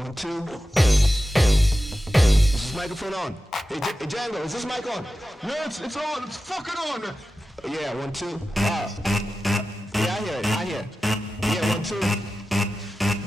One, two. Is this microphone on? Hey, J- hey Django, is this mic on? Yeah, it's, it's on. It's fucking on. Yeah, one, two. Uh, yeah, I hear it. I hear it. Yeah, one, two.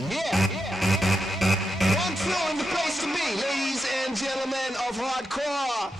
Yeah, yeah. One, two in the place to be, ladies and gentlemen of hardcore.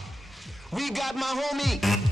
We got my homie.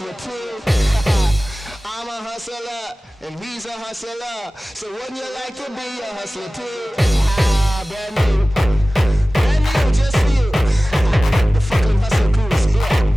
I'm a hustler, and he's a hustler. So wouldn't you like to be a hustler too? Ah, brand new. Brand new, just for you. the fucking crew is here.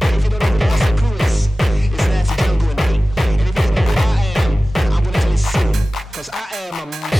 And if you don't know who the crew is, it's Jungle and me. And if you know who I am, I'm gonna tell you I am a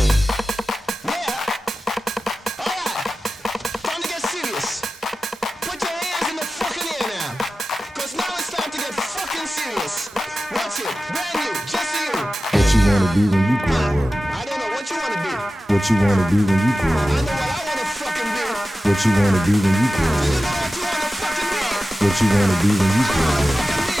you want to be when you grow up.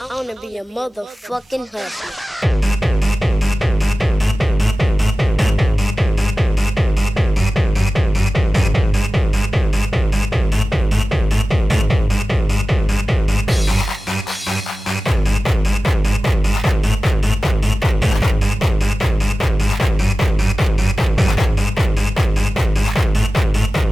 I want to be a motherfucking hustler.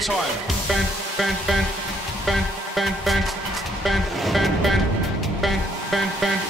Time. Band, band, band, band, band, band, band, band, band, band, band, band,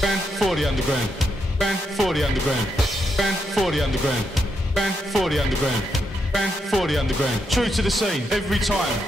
band, 40 underground. Band, 40 underground. Band, 40 underground. Band, 40 underground. Band, 40 underground. True to the scene, every time.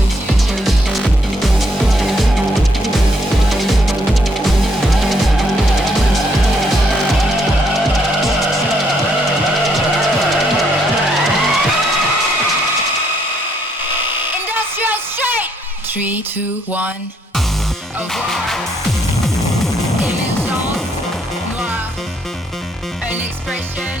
An expression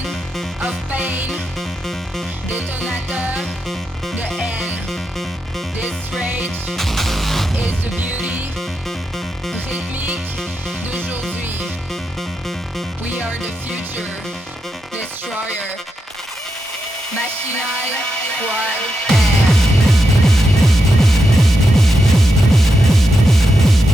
of pain. Détonateur de haine. This rage is the beauty rythmique d'aujourd'hui. We are the future. Destroyer. Machinal, air.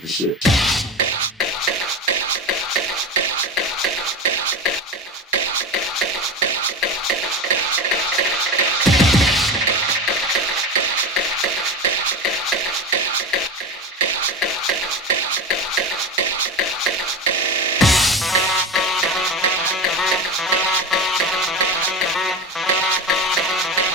The shit.